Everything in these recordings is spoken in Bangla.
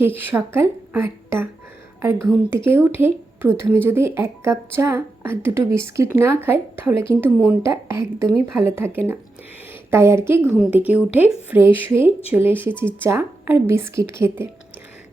ঠিক সকাল আটটা আর ঘুম থেকে উঠে প্রথমে যদি এক কাপ চা আর দুটো বিস্কিট না খায় তাহলে কিন্তু মনটা একদমই ভালো থাকে না। তাই আর কি ঘুম থেকে উঠে ফ্রেশ হয়ে চলে এসেছি চা আর বিস্কিট খেতে।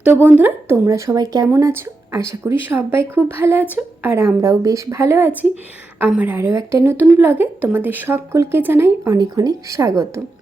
তো বন্ধুরা, তোমরা সবাই কেমন আছো? আশা করি সবাই খুব ভালো আছো আর আমরাও বেশ ভালো আছি। আমার আরও একটা নতুন ব্লগে তোমাদের সকলকে জানাই অনেক অনেক স্বাগত।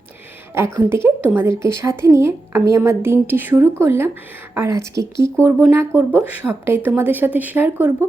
এখন থেকে তোমাদেরকে সাথে নিয়ে আমি আমার দিনটি শুরু করলাম আর আজকে কি করব না করব সবটাই তোমাদের সাথে শেয়ার করব।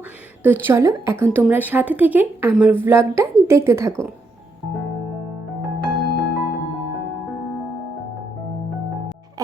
তো চলো এখন তোমরা সাথে থেকে আমার ব্লগটা দেখতে থাকো।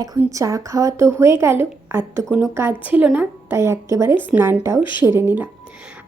এখন চা খাওয়া তো হয়ে গেল, আর তো কোনো কাজ ছিল না, তাই একেবারে স্নানটাও সেরে নিলাম।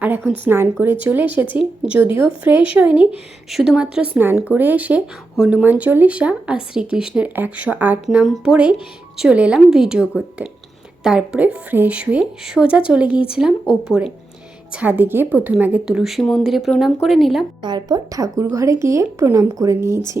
আর এখন স্নান করে চলে এসেছি। যদিও ফ্রেশ হয়নি, শুধুমাত্র স্নান করে এসে হনুমান চল্লিশা আর শ্রীকৃষ্ণের একশো আট নাম পড়ে চলে এলাম ভিডিও করতে। তারপরে ফ্রেশ হয়ে সোজা চলে গিয়েছিলাম ওপরে। ছাদে গিয়ে প্রথমে আগে তুলসী মন্দিরে প্রণাম করে নিলাম, তারপর ঠাকুর ঘরে গিয়ে প্রণাম করে নিয়েছি।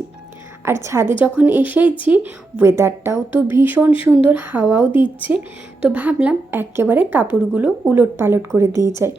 আর ছাদে যখন এসেইছি ওয়েদারটাও তো ভীষণ সুন্দর, হাওয়াও দিচ্ছে। তো ভাবলাম একেবারে কাপড়গুলো উলট পালট করে দিয়ে যাই।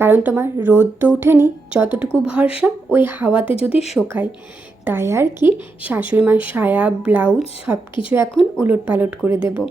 কারণ তোমার রোদ তো উঠেনি যতটুকু ভরসা, ওই হাওয়াতে যদি শোকাই। তাই আর কি শাশুড়ি মার সায়া ব্লাউজ সব কিছু এখন উলট পালট করে দেবো।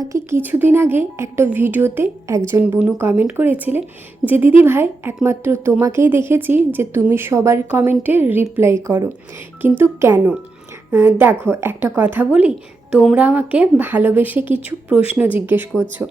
আমাকে কিছুদিন আগে একটা ভিডিওতে একজন বুনু কমেন্ট করেছিলে যে, দিদি ভাই, একমাত্র তোমাকেই দেখেছি যে তুমি সবার কমেন্টের রিপ্লাই করো। কিন্তু কেন? দেখো, একটা কথা বলি, তোমরা আমাকে ভালোবেসে কিছু প্রশ্ন জিজ্ঞেস করছ।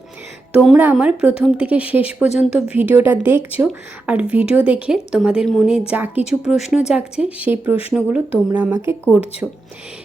তোমরা আমার প্রথম থেকে শেষ পর্যন্ত ভিডিওটা দেখছ আর ভিডিও দেখে তোমাদের মনে যা কিছু প্রশ্ন জাগছে সেই প্রশ্নগুলো তোমরা আমাকে করছ।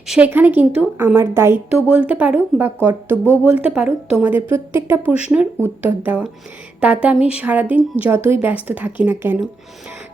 সেখানে কিন্তু আমার দায়িত্ব বলতে পারো বা কর্তব্য বলতে পারো তোমাদের প্রত্যেকটা প্রশ্নের উত্তর দেওয়া। তাতে আমি সারাদিন যতই ব্যস্ত থাকি না কেন।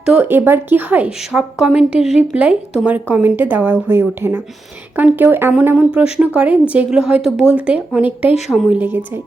তো এবার কি হয়? সব কমেন্টের রিপ্লাই তোমার কমেন্টে দেওয়া হয়ে ওঠে না। কারণ কেউ এমন এমন প্রশ্ন করে যেগুলো হয়তো বলতে অনেকটাই সময় লেগে যায়।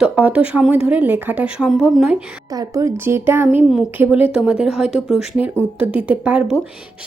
তো অত সময় ধরে লেখাটা সম্ভব নয়। তারপর যেটা আমি মুখে বলে তোমাদের হয়তো প্রশ্নের উত্তর দিতে পারব,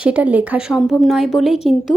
সেটা লেখা সম্ভব নয় বলেই কিন্তু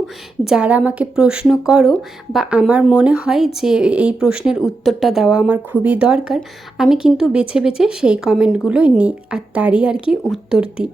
যারা আমাকে প্রশ্ন করো বা আমার মনে হয় যে এই প্রশ্নের উত্তরটা দেওয়া আমার খুবই দরকার, আমি কিন্তু বেছে বেছে সেই কমেন্টগুলোই নিই আর তারই আর কি উত্তর দিই।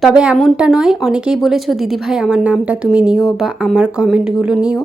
তবে এমনটা নয়, অনেকেই বলেছ, দিদি ভাই, আমার নামটা তুমি নিও বা আমার কমেন্টগুলো নিও।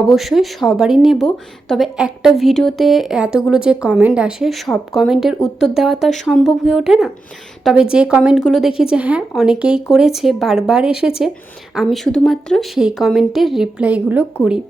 অবশ্যই সবারই নেব। তবে একটা ভিডিওতে এতগুলো যে কমেন্ট আসে, সব কমেন্টের উত্তর দেওয়া তো আর সম্ভব হয়ে ওঠে না। তবে যে কমেন্টগুলো দেখি যে হ্যাঁ অনেকেই করেছে, বারবার এসেছে, আমি শুধুমাত্র সেই কমেন্টের রিপ্লাইগুলো করি।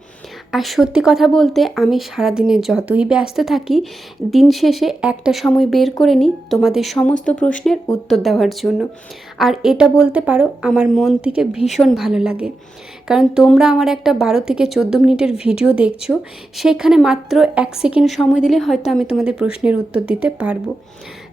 আর সত্যি কথা বলতে আমি সারাদিনে যতই ব্যস্ত থাকি, দিন শেষে একটা সময় বের করে নিই তোমাদের সমস্ত প্রশ্নের উত্তর দেওয়ার জন্য। আর এটা বলতে পারো, আমার মন থেকে ভীষণ ভালো লাগে। কারণ তোমরা আমার একটা বারো থেকে চোদ্দ মিনিটের ভিডিও দেখছ সেখানে মাত্র এক সেকেন্ড সময় দিলে হয়তো আমি তোমাদের প্রশ্নের উত্তর দিতে পারব।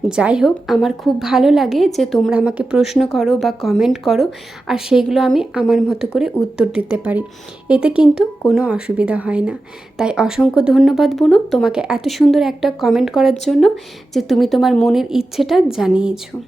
যাই হোক, আমার খুব ভালো লাগে যে তোমরা আমাকে প্রশ্ন করো বা কমেন্ট করো, আর সেইগুলো আমি আমার মতো করে উত্তর দিতে পারি। এতে কিন্তু কোনো অসুবিধা হয় না। তাই অসংখ্য ধন্যবাদ বুনু তোমাকে এত সুন্দর একটা কমেন্ট করার জন্য যে তুমি তোমার মনের ইচ্ছেটা জানিয়েছো।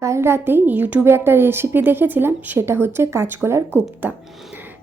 কাল রাতে ইউটিউবে একটা রেসিপি দেখেছিলাম, সেটা হচ্ছে কাঁচকলার কোপ্তা।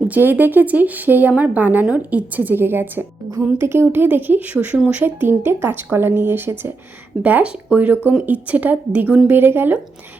যেই দেখেছি সেই আমার বানানোর ইচ্ছে জেগে গেছে। ঘুম থেকে উঠে দেখি শ্বশুরমশাই তিনটে কাঁচকলা নিয়ে এসেছে। ব্যাস ওই রকম ইচ্ছেটা দ্বিগুণ বেড়ে গেল।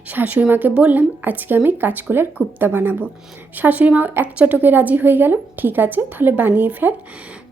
শাশুড়িমাকে বললাম, আজকে আমি কাঁচকলার কুপ্তা বানাবো। শাশুড়িমাও এক চটকে রাজি হয়ে গেল, ঠিক আছে, তাহলে বানিয়ে ফেল।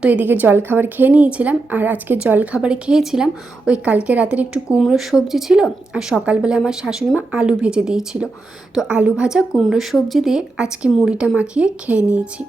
তো এদিকে জলখাবার খেয়ে নিয়েছিলাম আর আজকে জলখাবারে খেয়েছিলাম। ওই কালকে রাতের একটু কুমড়োর সবজি ছিল আর সকালবেলা আমার শাশুড়ি মা আলু ভেজে দিয়েছিল। তো আলু ভাজা, কুমড়োর সবজি দিয়ে আজকে মুড়িটা মাখিয়ে খেয়ে নিয়েছি।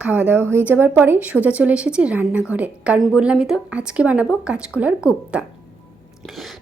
খাওয়া দাওয়া হয়ে যাবার পরে সোজা চলে এসেছি রান্নাঘরে। কারণ বললামই তো, আজকে বানাবো কাঁচকলার কোপ্তা।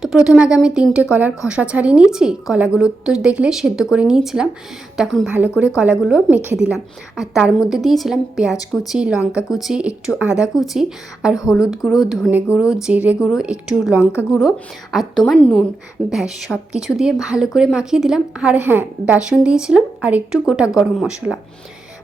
তো প্রথমে আগে আমি তিনটে কলার খসা ছাড়িয়ে নিয়েছি, কলাগুলো তো দেখলে সেদ্ধ করে নিয়েছিলাম। তখন ভালো করে কলাগুলো মেখে দিলাম। আর তার মধ্যে দিয়েছিলাম পেঁয়াজ কুচি, লঙ্কা কুচি, একটু আদা কুচি আর হলুদ গুঁড়ো, ধনে গুঁড়ো, জিরে গুঁড়ো, একটু লঙ্কা গুঁড়ো আর তোমার নুন। ব্যাস সব কিছু দিয়ে ভালো করে মাখিয়ে দিলাম। আর হ্যাঁ বেসন দিয়েছিলাম আর একটু গোটা গরম মশলা।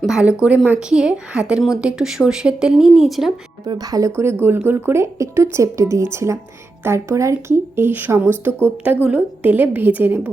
ভালো করে মাখিয়ে হাতের মধ্যে একটু সর্ষের তেল নিয়ে নিয়েছিলাম। তারপর ভালো করে গোল গোল করে একটু চেপটে দিয়েছিলাম। তারপর আর কি এই সমস্ত কোপ্তাগুলো তেলে ভেজে নেব।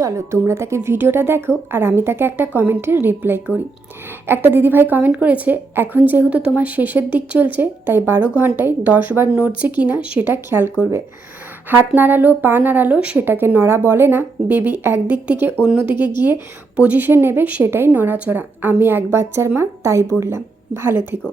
চলো তোমরা তাকে ভিডিওটা দেখো আর আমি তাকে একটা কমেন্টের রিপ্লাই করি। একটা দিদিভাই কমেন্ট করেছে, এখন যেহেতু তোমার শেষের দিক চলছে, তাই বারো ঘন্টায় দশ বার নড়ছে কি না সেটা খেয়াল করবে। হাত নাড়ালো, পা নাড়ালো, সেটাকে নড়া বলে না। বেবি একদিক থেকে অন্যদিকে গিয়ে পজিশন নেবে, সেটাই নড়াচড়া। আমি এক বাচ্চার মা, তাই বললাম। ভালো থেকো।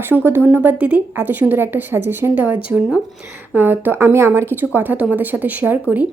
অসংখ্য ধন্যবাদ দিদি এত সুন্দর একটা সাজেশন দেওয়ার জন্য। তো আমি আমার কিছু কথা তোমাদের সাথে শেয়ার করি।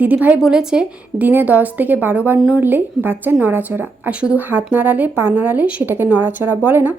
দিদিভাই বলেছে, দিনে দশ থেকে বারো বার নড়লে বাচ্চা নড়াচড়া। আর শুধু হাত নাড়ালে, পা নাড়ালে সেটাকে নড়াচড়া বলে না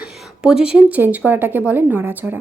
পজিশন চেঞ্জ করাটাকে বলে নড়াচড়া।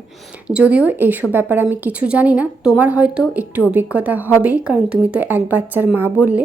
যদিও এইসব ব্যাপারে আমি কিছু জানি না, তোমার হয়তো একটু অভিজ্ঞতা হবেই, কারণ তুমি তো এক বাচ্চার মা বললে।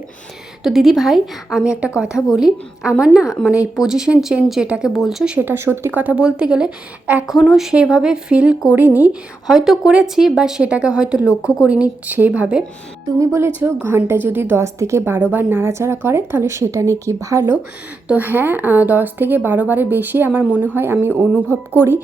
তো দিদি ভাই, আমি একটা কথা বলি। আমার না মানে এই পজিশন চেঞ্জ যেটাকে বলছো, সেটা সত্যি কথা বলতে গেলে এখনও সেভাবে ফিল করিনি। হয়তো করেছি বা সেটাকে হয়তো লক্ষ্য করিনি সেইভাবে। তুমি বলেছ ঘণ্টা যদি দশ থেকে বারো বার নাড়াচাড়া করে, তাহলে সেটা নাকি ভালো। তো হ্যাঁ দশ থেকে বারো বারের বেশি আমার মনে হয় আমি অনুভব করি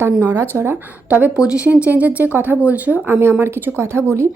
তার নড়াচড়া। তবে পজিশন চেঞ্জের যে কথা বলছো, আমি আমার কিছু কথা বলি।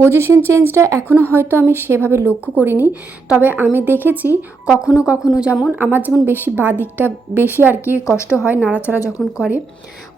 পজিশন চেঞ্জটা এখনও হয়তো আমি সেভাবে লক্ষ্য করিনি। তবে আমি দেখেছি কখনো কখনো যেমন আমার যেমন বেশি বা দিকটা বেশি আর কি কষ্ট হয় নাড়াচাড়া যখন করে,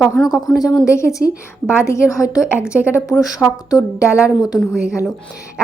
কখনো কখনো যেমন দেখেছি বা দিকের হয়তো এক জায়গাটা পুরো শক্ত ডেলার মতন হয়ে গেল,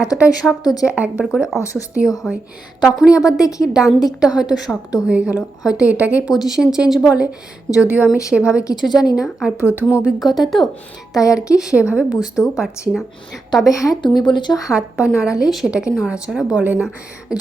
এতটাই শক্ত যে একবার করে অস্বস্তিও হয়। তখনই আবার দেখি ডান দিকটা হয়তো শক্ত হয়ে গেল, হয়তো এটাকেই পজিশন চেঞ্জ বলে, যদিও আমি সেভাবে কিছু জানি না আর প্রথম অভিজ্ঞতা তো, তাই আর কি সেভাবে বুঝতেও পারছি না। তবে হ্যাঁ তুমি বলেছ হাত পা নাড়ালে সেটাকে নড়াচড়া বলে না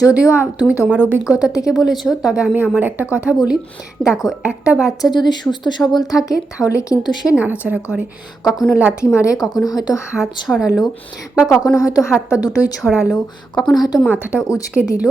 যদিও তুমি তোমার অভিজ্ঞতা থেকে বলেছ, তবে আমি আমার একটা কথা বলি। দেখো, একটা বাচ্চা যদি সুস্থ সবল থাকে, তাহলে কিন্তু সে নাড়াচাড়া করে। কখনো লাথি মারে, কখনো হয়তো হাত ছড়ালো, বা কখনো হয়তো হাত পা দুটোই ছড়ালো, কখনো হয়তো মাথাটা উচকে দিল।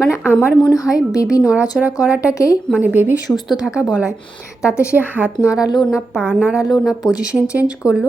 মানে আমার মনে হয় বেবি নড়াচড়া করাটাকেই মানে বেবি সুস্থ থাকা বলায়। তাতে সে হাত নাড়ালো না পা নাড়ালো না পজিশন চেঞ্জ করল,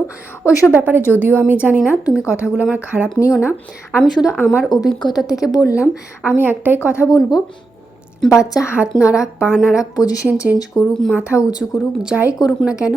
ওইসব ব্যাপারে যদিও আমি জানি না, তুমি কথাগুলো আমার খারাপ নিও না। আমি শুধু আমার অভিজ্ঞতা থেকে বললাম আমি একটাই কথা বলব, বাচ্চা হাত নাড়াক পা নাড়াক পজিশন চেঞ্জ করুক, মাথা উঁচু করুক, যাই করুক না কেন,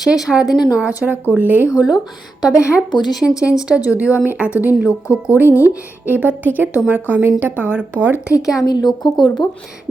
সে সারাদিনে নড়াচড়া করলেই হলো। তবে হ্যাঁ পজিশন চেঞ্জটা যদিও আমি এতদিন লক্ষ্য করিনি, এবার থেকে তোমার কমেন্টটা পাওয়ার পর থেকে আমি লক্ষ্য করব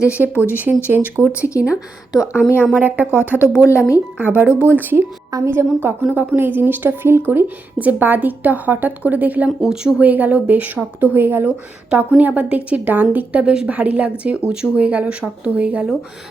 যে সে পজিশন চেঞ্জ করছে কি না তো আমি আমার একটা কথা তো বললামই, আবারও বলছি আমি যেমন কখনো কখনো এই জিনিসটা ফিল করি যে বা দিকটা হঠাৎ করে দেখলাম উঁচু হয়ে গেল, বেশ শক্ত হয়ে গেল। তখনই আবার দেখছি ডান দিকটা বেশ ভারী লাগছে, উঁচু হয়ে গেল, শক্ত হয়ে গেল।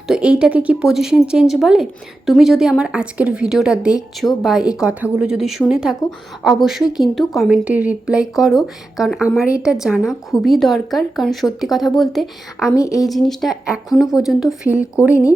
তো এইটাকে কি পজিশন চেঞ্জ বলে? তুমি যদি আমার আজকের ভিডিওটা দেখছ বা এই কথাগুলো যদি শুনে থাকো, অবশ্যই কিন্তু কমেন্টে রিপ্লাই করো। কারণ আমার এটা জানা খুবই দরকার। কারণ সত্যি কথা বলতে, আমি এই জিনিসটা এখনও পর্যন্ত ফিল করিনি।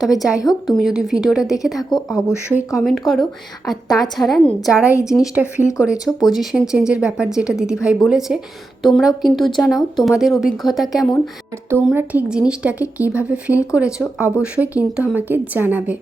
তবে যাই হোক, তুমি যদি ভিডিওটা দেখে থাকো, অবশ্যই কমেন্ট করো। আর তাছাড়া যারা এই জিনিসটা ফিল করেছ পজিশন চেঞ্জের ব্যাপার যেটা দিদিভাই বলেছে, তোমরাও কিন্তু জানাও তোমাদের অভিজ্ঞতা কেমন। আর তোমরা ঠিক জিনিসটাকে কীভাবে ফিল করেছ, অবশ্যই কিন্তু আমাকে জানাবে।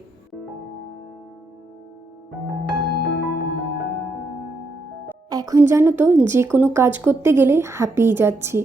এখন জানো তো, যে কোনো কাজ করতে গেলে হাঁপিয়ে যাচ্ছি।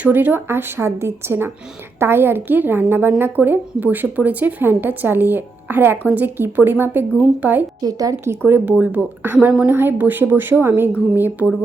শরীরও আর সাথ দিচ্ছে না। তাই আর কি রান্নাবান্না করে বসে পড়েছে ফ্যানটা চালিয়ে। আর এখন যে কী পরিমাপে ঘুম পাই, সেটা আর কী করে বলব? আমার মনে হয় বসে বসেও আমি ঘুমিয়ে পড়ব।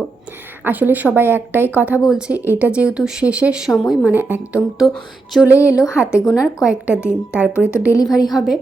আসলে সবাই একটাই কথা বলছে, এটা যেহেতু শেষের সময় মানে একদম তো চলে এলো হাতে গোনার কয়েকটা দিন, তারপরে তো ডেলিভারি হবে।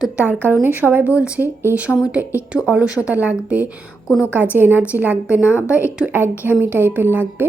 তো তার কারণে সবাই বলছে, এই সময়টা একটু অলসতা লাগবে, কোনো কাজে এনার্জি লাগবে না, বা একটু একঘেয়ামি টাইপের লাগবে।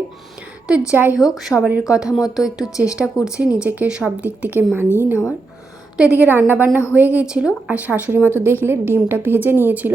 তো যাই হোক সবারই কথা মতো একটু চেষ্টা করছি নিজেকে সব দিক থেকে মানিয়ে নেওয়ার। তো এদিকে রান্না বান্না হয়ে গিয়েছিল আর শাশুড়ি মা তো দেখলে ডিমটা ভেজে নিয়েছিল।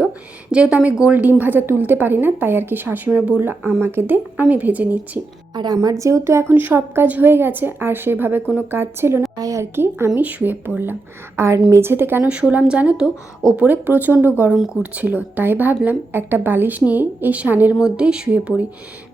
যেহেতু আমি গোল ডিম ভাজা তুলতে পারি না, তাই আর কি শাশুড়িমা বলল, আমাকে দে, আমি ভেজে নিচ্ছি। আর আমার যেহেতু এখন সব কাজ হয়ে গেছে, আর সেভাবে কোনো কাজ ছিল না, তাই আর কি আমি শুয়ে পড়লাম। আর মেঝেতে কেন শুলাম জানো তো? ওপরে প্রচণ্ড গরম করছিল, তাই ভাবলাম একটা বালিশ নিয়ে এই শানের মধ্যেই শুয়ে পড়ি।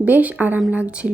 বেশ আরাম লাগছিল।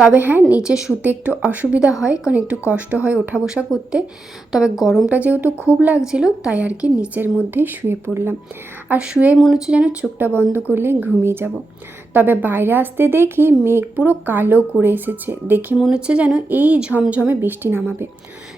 তবে হ্যাঁ নিচে শুতে একটু অসুবিধা হয়, কারণ একটু কষ্ট হয় ওঠা বসা করতে। তবে গরমটা যেহেতু খুব লাগছিল, তাই আর কি নিচের মধ্যেই শুয়ে পড়লাম। আর শুয়ে মনে হচ্ছে যেন চোখটা বন্ধ করলে ঘুমিয়ে যাব। তবে বাইরে আসতে দেখি মেঘ পুরো কালো করে এসেছে। দেখে মনে হচ্ছে যেন এই ঝমঝমে বৃষ্টি নামাবে।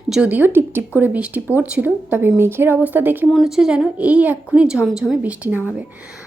যদিও টিপটিপ করে বৃষ্টি পড়ছিল, তবে মেঘের অবস্থা দেখে মনে হচ্ছে যেন এই এক্ষুনি ঝমঝমে বৃষ্টি নামাবে।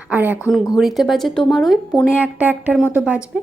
আর এখন ঘড়িতে বাজে তোমার ওই পৌনে একটা, একটার মতো বাজবে।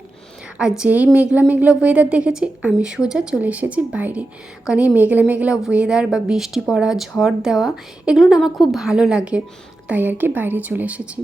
আর যেই মেঘলা মেঘলা ওয়েদার দেখেছি, আমি সোজা চলে এসেছি বাইরে। কারণ এই মেঘলা মেঘলা ওয়েদার বা বৃষ্টি পড়া, ঝড় দেওয়া, এগুলো না আমার খুব ভালো লাগে। তাই আর কি বাইরে চলে এসেছি।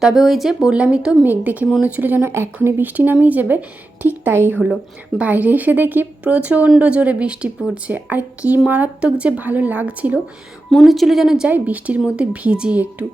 তবে ওই যে বললামই তো, মেঘ দেখে মনে হচ্ছিল যেন এখনই বৃষ্টি নামিয়ে যাবে। ঠিক তাই হলো। বাইরে এসে দেখি প্রচণ্ড জোরে বৃষ্টি পড়ছে। আর কি মারাত্মক যে ভালো লাগছিল, মনে হচ্ছিল যেন যাই বৃষ্টির মধ্যে ভিজি একটু।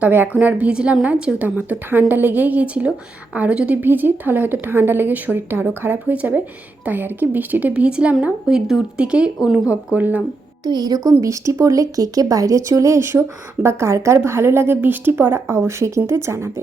তবে এখন আর ভিজলাম না, যেহেতু আমার তো ঠান্ডা লেগেই গিয়েছিল। আরও যদি ভিজি, তাহলে হয়তো ঠান্ডা লেগে শরীরটা আরও খারাপ হয়ে যাবে। তাই আর কি বৃষ্টিতে ভিজলাম না, ওই দূর থেকেই অনুভব করলাম। তো এইরকম বৃষ্টি পড়লে কে কে বাইরে চলে এসো বা কার কার ভালো লাগে বৃষ্টি পড়া অবশ্যই কিন্তু জানাবে।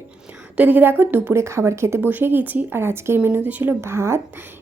তো এদিকে দেখো দুপুরে খাবার খেতে বসে গেছি আর আজকের মেনুতে ছিল ভাত,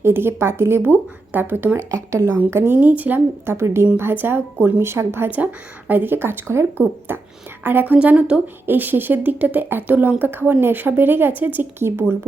এদিকে পাতিলেবু তারপর তোমার একটা লঙ্কা নিয়ে নিয়েছিলাম, তারপর ডিম ভাজা, কলমি শাক ভাজা, আর এদিকে কাঁচকলার কোপ্তা। আর এখন জানো তো, এই শেষের দিকটাতে এত লঙ্কা খাওয়ার নেশা বেড়ে গেছে যে কি বলব?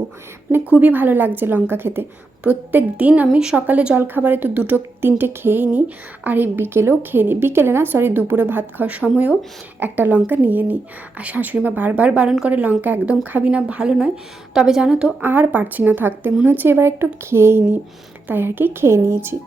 মানে খুবই ভালো লাগছে লঙ্কা খেতে। প্রত্যেক দিন আমি সকালে জলখাবারে তো দুটো, তিনটে খেয়েই নিই, আর এই বিকেলেও খেয়ে নিই। বিকেলে না সরি দুপুরে ভাত খাওয়ার সময়ও একটা লঙ্কা নিয়ে নিই। আর শাশুড়ি মা বারবার বারণ করে, লঙ্কা একদম খাবি না, ভালো নয়। তবে জানো তো, আর পারছি না থাকতে। মনে হচ্ছে এবার একটু খেয়েই নিই। তাই আর কি খেয়ে নিয়েছি।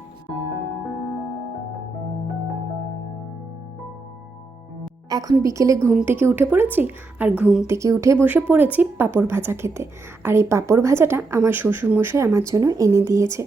এখন বিকেলে ঘুম থেকে উঠে পড়েছি আর ঘুম থেকে উঠে বসে পড়েছি পাঁপড় ভাজা খেতে। আর এই পাঁপড় ভাজাটা আমার শ্বশুরমশাই আমার জন্য এনে দিয়েছে।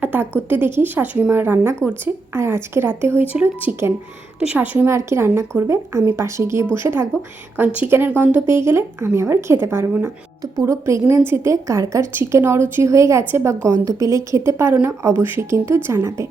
আর তা করতে দেখি শাশুড়ি মা রান্না করছে। আর আজকে রাতে হয়েছিল চিকেন। তো শাশুড়ি মা আর কি রান্না করবে, আমি পাশে গিয়ে বসে থাকব। কারণ চিকেনের গন্ধ পেয়ে গেলে আমি আবার খেতে পারব না। তো পুরো প্রেগনেন্সিতে কার কার চিকেন অরুচি হয়ে গেছে বা গন্ধ পেলেই খেতে পারো না, অবশ্যই কিন্তু জানাবে।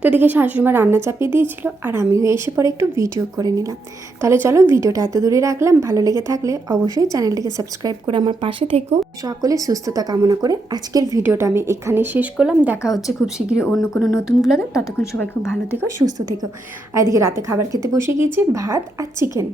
তো এদিকে শাশুড়িমা রান্না চাপিয়ে দিয়েছিল আর আমিও এসে পরে একটু ভিডিও করে নিলাম। তাহলে চলো ভিডিওটা এত দূরে রাখলাম, ভালো লেগে থাকলে অবশ্যই চ্যানেলটিকে সাবস্ক্রাইব করে আমার পাশে থেকো। সকলে সুস্থতা কামনা করে আজকের ভিডিওটা আমি এখানে শেষ করলাম। দেখা হচ্ছে খুব শীঘ্রই অন্য কোনো নতুন ব্লগে ততক্ষণ সবাই খুব ভালো থেকো, সুস্থ থেকো। আর এদিকে রাতে খাবার খেতে বসে গিয়েছি, ভাত আর চিকেন